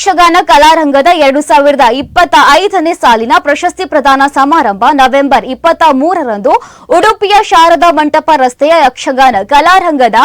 ಯಕ್ಷಗಾನ ಕಲಾರಂಗದ ಎರಡು ಸಾವಿರದ ಇಪ್ಪತ್ತ ಐದನೇ ಸಾಲಿನ ಪ್ರಶಸ್ತಿ ಪ್ರದಾನ ಸಮಾರಂಭ ನವೆಂಬರ್ ಇಪ್ಪತ್ತ ಮೂರರಂದು ಉಡುಪಿಯ ಶಾರದಾ ಮಂಟಪ ರಸ್ತೆಯ ಯಕ್ಷಗಾನ ಕಲಾರಂಗದ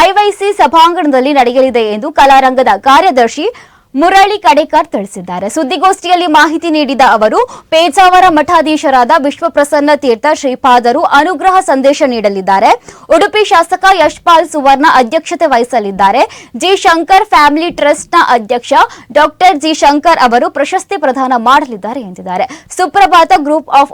ಐವೈಸಿ ಸಭಾಂಗಣದಲ್ಲಿ ನಡೆಯಲಿದೆ ಎಂದು ಕಲಾರಂಗದ ಕಾರ್ಯದರ್ಶಿ ಮುರಳಿ ಕಡೇಕರ್ ತಿಳಿಸಿದ್ದಾರೆ. ಸುದ್ದಿಗೋಷ್ಠಿಯಲ್ಲಿ ಮಾಹಿತಿ ನೀಡಿದ ಅವರು, ಪೇಜಾವರ ಮಠಾಧೀಶರಾದ ವಿಶ್ವಪ್ರಸನ್ನ ತೀರ್ಥ ಶ್ರೀಪಾದರು ಅನುಗ್ರಹ ಸಂದೇಶ ನೀಡಲಿದ್ದಾರೆ. ಉಡುಪಿ ಶಾಸಕ ಯಶ್ಪಾಲ್ ಸುವರ್ಣ ಅಧ್ಯಕ್ಷತೆ ವಹಿಸಲಿದ್ದಾರೆ. ಜಿ ಶಂಕರ್ ಫ್ಯಾಮಿಲಿ ಟ್ರಸ್ಟ್ನ ಅಧ್ಯಕ್ಷ ಡಾಕ್ಟರ್ ಜಿ ಶಂಕರ್ ಅವರು ಪ್ರಶಸ್ತಿ ಪ್ರದಾನ ಮಾಡಲಿದ್ದಾರೆ ಎಂದಿದ್ದಾರೆ. ಸುಪ್ರಭಾತ ಗ್ರೂಪ್ ಆಫ್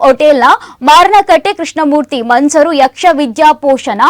ಹೋಟೆಲ್ನ ಮಾರನಕಟ್ಟೆ ಕೃಷ್ಣಮೂರ್ತಿ ಮಂಜರು ಯಕ್ಷ ವಿದ್ಯಾಪೋಷಣ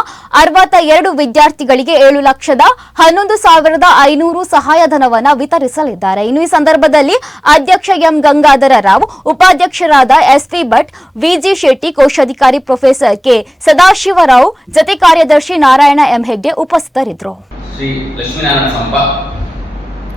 ಅರವತ್ತ ಎರಡು ವಿದ್ಯಾರ್ಥಿಗಳಿಗೆ ಏಳು ಲಕ್ಷದ ಹನ್ನೊಂದು ಸಾವಿರದ ಐನೂರು ಸಹಾಯಧನವನ್ನ ವಿತರಿಸಲಿದ್ದಾರೆ ಇನ್ನು ಈ ಸಂದರ್ಭದಲ್ಲಿ ಅಧ್ಯಕ್ಷ ಎಂ ಗಂಗಾಧರ ರಾವ್ ಉಪಾಧ್ಯಕ್ಷರಾದ ಎಸ್ಪಿ ಭಟ್ ವಿಜಿ ಶೆಟ್ಟಿ ಕೋಶಾಧಿಕಾರಿ ಪ್ರೊಫೆಸರ್ ಕೆ ಸದಾಶಿವರಾವ್ ಜತೆ ಕಾರ್ಯದರ್ಶಿ ನಾರಾಯಣ ಎಂ ಹೆಗ್ಡೆ ಉಪಸ್ಥಿತರಿದ್ದರು ಶ್ರೀ ಲಕ್ಷ್ಮೀನಾರಾಯಣ ಸಂಪ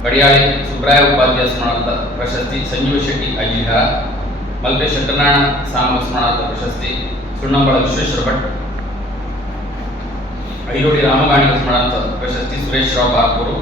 ಕಡಿಯಾಳಿ ಸುಬ್ರಾಯ ಉಪಾಧ್ಯಾಯ ಸ್ಮರಣಾರ್ಥ ಪ್ರಶಸ್ತಿ ಸಂಜೀವ ಶೆಟ್ಟಿ ಅಯ್ಯಗಾರ ಮಲ್ಪೆ ಶಂಕರನಾರಾಯಣ ಸಾಮ ಸ್ಮರಣಾರ್ಥ ಪ್ರಶಸ್ತಿ ಸುಣ್ಣಂಬಳ ವಿಶ್ವೇಶ್ವರ ಭಟ್ ಐರೋಡಿ ರಾಮಗಾಣಿಗ ಸ್ಮರಣಾರ್ಥ ಪ್ರಶಸ್ತಿ ಸುರೇಶ್ ರಾವ್ ಬಾರ್ಕೂರು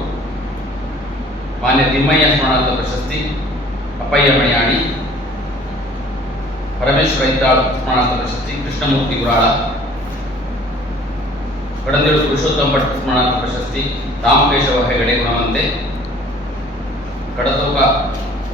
ಮಾನ್ಯ ತಿಮ್ಮಯ್ಯ ಸ್ಮರಣಾರ್ಥ ಪ್ರಶಸ್ತಿ, ಅಪ್ಪಯ್ಯ ಮಣಿಯಾಣಿ ಪರಮೇಶ್ವರ ಇದ್ದಾಳ್ ಸ್ಮರಣಾರ್ಥ ಪ್ರಶಸ್ತಿ, ಕೃಷ್ಣಮೂರ್ತಿ ಗುರಾಳ ಕಡಂದೇಳು ಪುರುಷೋತ್ತಮ ಭಟ್ ಸ್ಮರಣಾರ್ಥ ಪ್ರಶಸ್ತಿ ರಾಮಕೇಶವ ಹೆಗಡೆ ಗುಣವಂತೆ ಕಡತೋಕ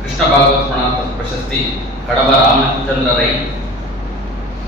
ಕೃಷ್ಣ ಭಾಗವತ್ ಸ್ಮರಣಾರ್ಥ ಪ್ರಶಸ್ತಿ, ಕಡಬ ರಾಮಚಂದ್ರ ರೈ,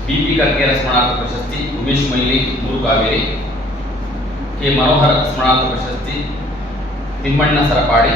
ಬಿಪಿ ಕರ್ಕೇರ ಸ್ಮರಣಾರ್ಥ ಪ್ರಶಸ್ತಿ, ಉಮೇಶ್ ಮೈಲಿ, ಮೂರು ಕಾವೇರಿ, ಕೆ ಮನೋಹರ ಸ್ಮರಣಾರ್ಥ ಪ್ರಶಸ್ತಿ, ತಿಮ್ಮಣ್ಣ ಸರಪಾಡಿ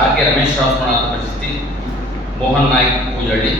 ಆರ್ ಕೆ ರಮೇಶ್ ಸ್ಮರಣಾರ್ಥ ಪ್ರಶಸ್ತಿ, ಮೋಹನ್ ನಾಯ್ಕ್ ಪೂಜಳ್ಳಿ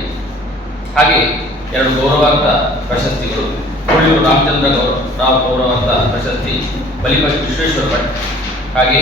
ಹಾಗೆ ಎರಡು ಗೌರವಾರ್ಥ ಪ್ರಶಸ್ತಿಗಳು ಕೊಳ್ಳೂರು ರಾಮಚಂದ್ರ ಗೌರವ ರಾವ್ ಗೌರವಾರ್ಥ ಪ್ರಶಸ್ತಿ, ಬಲಿಪಶ್ ವಿಶ್ವೇಶ್ವರ ಭಟ್, ಹಾಗೆ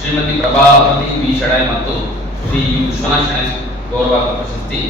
ಶ್ರೀಮತಿ ಪ್ರಭಾವತಿ ವಿ ಶೆಣೈ ಮತ್ತು ಶ್ರೀ ಯು ವಿಶ್ವನಾಥ್ ಶೆಣೈ ಗೌರವಾರ್ಥ ಪ್ರಶಸ್ತಿ,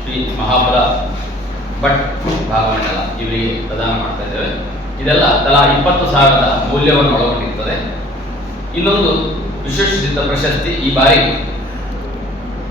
ಶ್ರೀ ಮಹಾಬಲ ಭಟ್ ಭಾಗಮಂಡಲ ಇವರಿಗೆ ಪ್ರದಾನ ಮಾಡ್ತಾ ಇದ್ದೇವೆ. ಇದೆಲ್ಲ ತಲಾ ಇಪ್ಪತ್ತು ಸಾವಿರದ ಮೌಲ್ಯವನ್ನು ಒಳಗೊಂಡಿರ್ತದೆ. ಇನ್ನೊಂದು ವಿಶ್ವಸಿದ್ಧ ಪ್ರಶಸ್ತಿ ಈ ಬಾರಿ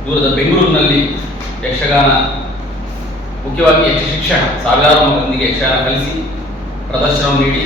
ದೂರದ ಬೆಂಗಳೂರಿನಲ್ಲಿ ಯಕ್ಷಗಾನ, ಮುಖ್ಯವಾಗಿ ಯಕ್ಷ ಶಿಕ್ಷಣ, ಸಾವಿರಾರು ಮಂದಿಗೆ ಯಕ್ಷಗಾನ ಕಲಿಸಿ ಪ್ರದರ್ಶನ ನೀಡಿ,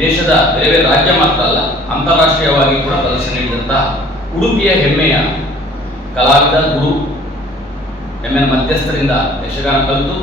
ದೇಶದ ಬೇರೆ ಬೇರೆ ರಾಜ್ಯ ಮಾತ್ರ ಅಲ್ಲ, ಅಂತಾರಾಷ್ಟ್ರೀಯವಾಗಿ ಕೂಡ ಪ್ರದರ್ಶನ ನೀಡಿದಂತಹ ಉಡುಪಿಯ ಹೆಮ್ಮೆಯ ಕಲಾವಿದ ಗುರು ಎಂ ಎನ್ ಮಧ್ಯಸ್ಥರಿಂದ ಯಕ್ಷಗಾನ ಕಲಿತು,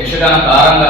ಯಕ್ಷಗಾನ ಕಾರಂಗ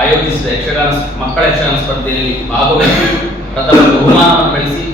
ಆಯೋಜಿಸಿದ ಯಕ್ಷಗಾನ ಮಕ್ಕಳ ಯಕ್ಷಗಾನ ಸ್ಪರ್ಧೆಯಲ್ಲಿ ಭಾಗವಹಿಸಿ ಪ್ರಥಮ ಬಹುಮಾನವನ್ನು ಗಳಿಸಿ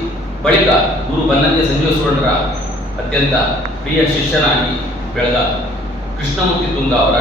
ಬಳಿಕ ಗುರು ಬನ್ನಂಜೆ ಸಂಜೀವ ಸುವರ್ಣರ ಅತ್ಯಂತ ಪ್ರಿಯ ಶಿಷ್ಯನಾಗಿ ಬೆಳೆದ ಕೃಷ್ಣಮೂರ್ತಿ ತುಂಗ ಅವರ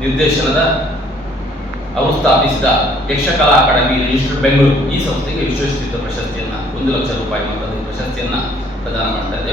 ನಿರ್ದೇಶನದ ಅವರು ಸ್ಥಾಪಿಸಿದ ಯಕ್ಷಕಲಾ ಅಕಾಡೆಮಿ ಇನ್ಸ್ಟಿಟ್ಯೂಟ್ ಬೆಂಗಳೂರು ಈ ಸಂಸ್ಥೆಗೆ ವಿಶ್ವೇಶ್ವರ ಪ್ರಶಸ್ತಿಯನ್ನ ಒಂದು ಲಕ್ಷ ರೂಪಾಯಿ ಮೊತ್ತದ ಪ್ರದಾನ ಪ್ರಶಸ್ತಿಯನ್ನ